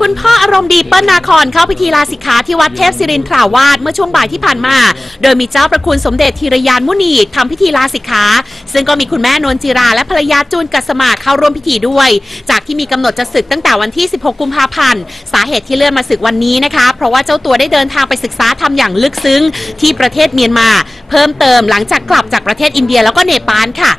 คุณพ่ออารมณ์ดีเปิ้ลนาคอนเข้าพิธีลาสิกขาที่วัดเทพศิรินทราวาสเมื่อช่วงบ่ายที่ผ่านมา โดยมีเจ้าประคุณสมเด็จธีรยานมุนีทำพิธีลาสิกขา ซึ่งก็มีคุณแม่นวลจิราและภรรยาจูนกัสมาเข้าร่วมพิธีด้วย จากที่มีกำหนดจะศึกตั้งแต่วันที่ 16 กุมภาพันธ์ สาเหตุที่เลื่อนมาศึกวันนี้นะคะ เพราะว่าเจ้าตัวได้เดินทางไปศึกษาทำอย่างลึกซึ้งที่ประเทศเมียนมา เพิ่มเติมหลังจากกลับจากประเทศอินเดียแล้วก็เนปาลค่ะ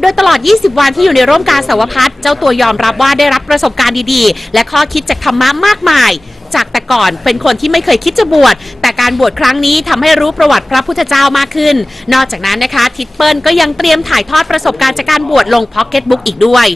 โดยตลอด 20 วันที่อยู่ในร่มกาสาวพัฒน์เจ้าตัวยอมรับว่าได้รับประสบการณ์ดีๆ และข้อคิดจากธรรมะมากมายจากแต่ก่อนเป็นคนที่ไม่เคยคิดจะบวช แต่การบวชครั้งนี้ทำให้รู้ประวัติพระพุทธเจ้ามากขึ้น นอกจากนั้นนะคะ ทิดเปิลก็ยังเตรียมถ่ายทอดประสบการณ์จากการบวชลงพ็อกเก็ตบุ๊กอีกด้วย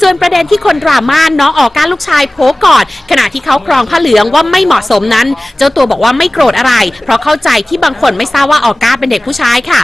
ส่วนประเด็นที่คนดราม่าน้องออก้าลูกชายโพกอด ขณะที่เขาครองผ้าเหลืองว่าไม่เหมาะสมนั้น เจ้าตัวบอกว่าไม่โกรธอะไร เพราะเข้าใจที่บางคนไม่ทราบว่าออก้าเป็นเด็กผู้ชายค่ะ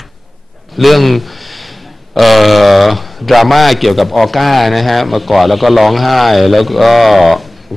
เรื่องออดราม่าเกี่ยวกับออก้านะฮะมาก่อนแล้วก็ร้องไห้แล้วก็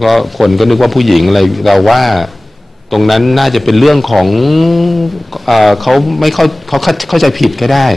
ก็คนก็นึกว่าผู้หญิงอะไรเราว่าตรงนั้นน่าจะเป็นเรื่องของเออเขาไม่เข้าเขาเข้าใจผิดก็ได้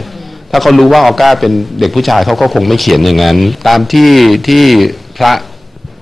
ถ้าเขารู้ว่าออก้าเป็นเด็กผู้ชายเขาก็คงไม่เขียนอย่างนั้น ตามที่ที่พระ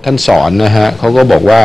ท่านสอนนะฮะเขาก็บอกว่า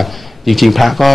จริง ๆ พระก็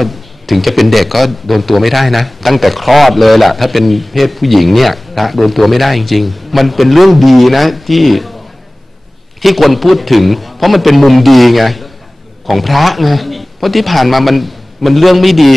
ถึงจะเป็นเด็กก็โดนตัวไม่ได้นะ ตั้งแต่คลอดเลยล่ะ ถ้าเป็นเพศผู้หญิงเนี่ยพระโดนตัวไม่ได้จริง ๆ มันเป็นเรื่องดีนะที่ที่คนพูดถึง เพราะมันเป็นมุมดีไงของพระไงเพราะที่ผ่านมามันมันเรื่องไม่ดี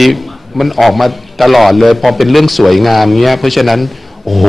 มันออกมาตลอดเลย พอเป็นเรื่องสวยงามเงี้ยเพราะฉะนั้น โอ้โห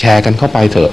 แชร์กันเข้าไปเถอะ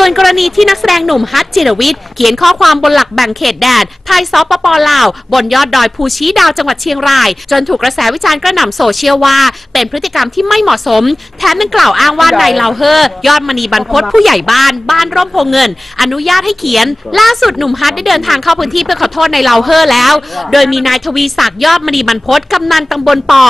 ส่วนกรณีที่นักแสดงหนุ่มฮัทจิรวิทย์เขียนข้อความบนหลักแบ่งเขตแดนไทยซอปปลาว บนยอดดอยภูชี้ดาวจังหวัดเชียงราย จนถูกกระแสวิจารณ์กระหน่ำโซเชียลว่า เป็นพฤติกรรมที่ไม่เหมาะสม แถมยังกล่าวอ้างว่านายลาวเฮอร์ยอดมณีบรรพตผู้ใหญ่บ้านบ้านร่มโพธิ์เงิน อนุญาตให้เขียน ล่าสุดหนุ่มฮัทได้เดินทางเข้าพื้นที่เพื่อขอโทษนายลาวเฮอร์แล้ว โดยมีนายทวีศักดิ์ยอดมณีบรรพตกำนันตำบลปอ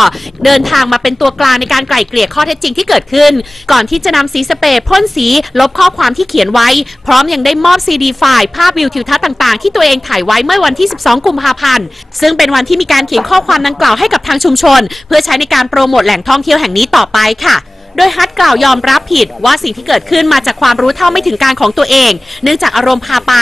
เดินทางมาเป็นตัวกลางในการไกล่เกลี่ยข้อเท็จจริงที่เกิดขึ้น ก่อนที่จะนำสีสเปรย์พ่นสีลบข้อความที่เขียนไว้ พร้อมยังได้มอบซีดีไฟล์ภาพวิวทิวทัศน์ต่างๆ ที่ตัวเองถ่ายไว้เมื่อวันที่ 12 กุมภาพันธ์ ซึ่งเป็นวันที่มีการเขียนข้อความดังกล่าวให้กับทางชุมชน เพื่อใช้ในการโปรโมทแหล่งท่องเที่ยวแห่งนี้ต่อไปค่ะโดยฮัทกล่าวยอมรับผิดว่าสิ่งที่เกิดขึ้นมาจากความรู้เท่าไม่ถึงการของตัวเอง เนื่องจากอารมณ์พาไป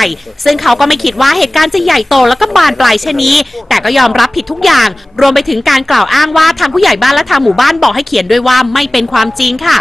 ซึ่งเขาก็ไม่คิดว่าเหตุการณ์จะใหญ่โตแล้วก็บานปลายเช่นนี้ แต่ก็ยอมรับผิดทุกอย่าง รวมไปถึงการกล่าวอ้างว่าทางผู้ใหญ่บ้านและทางหมู่บ้านบอกให้เขียนด้วยว่าไม่เป็นความจริงค่ะ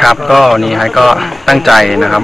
ครับก็นนี้ฮัทก็ตั้งใจนะครับ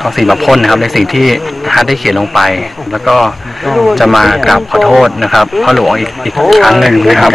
เอาสีมาพ่นนะครับ ในสิ่งที่ฮัทได้เขียนลงไป แล้วก็จะมากราบขอโทษนะครับพ่อหลวงอีกอีกครั้งหนึ่งนะครับ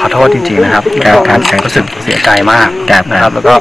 ขอโทษจริงๆนะครับการการรู้สึกเสียใจมากนะครับ แล้วก็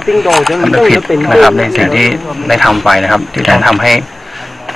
สำผิดนะครับ ในสิ่งที่ได้ทำไปนะครับ ที่ต้องทำให้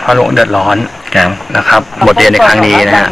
พ่อหลวงเดือดร้อนนะครับ บทเรียนในครั้งนี้นะฮะ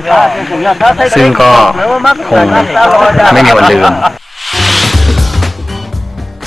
ซึ่งก็คงไม่มีวันลืม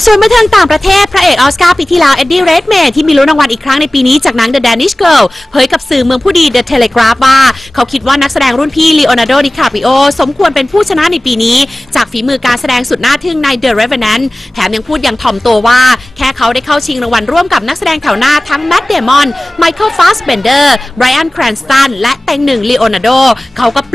ส่วนบันเทิงต่างประเทศพระเอกออสการ์ปีที่แล้วเอ็ดดี้เรดแมนที่มีลุ้นรางวัลอีกครั้งในปีนี้จากหนัง The Danish Girl เผยกับสื่อเมืองผู้ดี The Telegraph ว่า เขาคิดว่านักแสดงรุ่นพี่ลีโอนาร์โดดิคาปิโอสมควรเป็นผู้ชนะในปีนี้ จากฝีมือการแสดงสุดน่าทึ่งใน The Revenant แถมยังพูดอย่างถ่อมตัวว่า แค่เขาได้เข้าชิงรางวัลร่วมกับนักแสดงแถวหน้าทั้งแม t เดมอนไมเคิลฟาสเบนเดอร์ไบรอันแครนสตันและเต็งหนึ่งลีโอนาร์โดเขาก็ป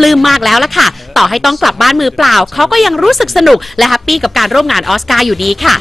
ลื้มมากแล้วล่ะค่ะ ต่อให้ต้องกลับบ้านมือเปล่า เขาก็ยังรู้สึกสนุกและ happy กับการร่วมงานออสการ์อยู่ดีค่ะ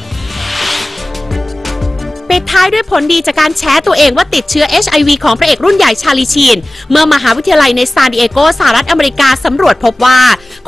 ปิดท้ายด้วยผลดีจากการแชร์ตัวเองว่าติดเชื้อ HIV ของพระเอกรุ่นใหญ่ชาลีชีน เมื่อมหาวิทยาลัยในซานดิเอโกสหรัฐอเมริกาสำรวจพบว่า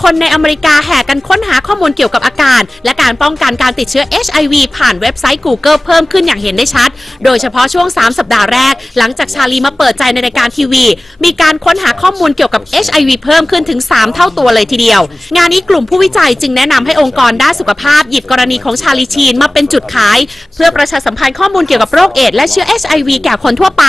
คนในอเมริกาแห่กันค้นหาข้อมูลเกี่ยวกับอาการ และการป้องกันการติดเชื้อ HIV ผ่านเว็บไซต์ Google เพิ่มขึ้นอย่างเห็นได้ชัด โดยเฉพาะช่วง 3 สัปดาห์แรก หลังจากชาลีมาเปิดใจในรายการทีวี มีการค้นหาข้อมูลเกี่ยวกับ HIV เพิ่มขึ้นถึง 3 เท่าตัวเลยทีเดียว งานนี้กลุ่มผู้วิจัยจึงแนะนำให้องค์กรด้านสุขภาพหยิบกรณีของชาลีชีนมาเป็นจุดขาย เพื่อประชาสัมพันธ์ข้อมูลเกี่ยวกับโรคเอดส์และเชื้อ HIV แก่คนทั่วไป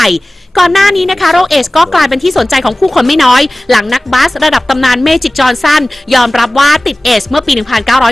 ก่อนหน้านี้นะคะโรคเอดส์ก็กลายเป็นที่สนใจของผู้คนไม่น้อย หลังนักบาสระดับตำนานเมจิกจอห์นสันยอมรับว่าติดเอดส์เมื่อปี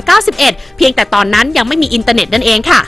1991 เพียงแต่ตอนนั้นยังไม่มีอินเทอร์เน็ตนั่นเองค่ะ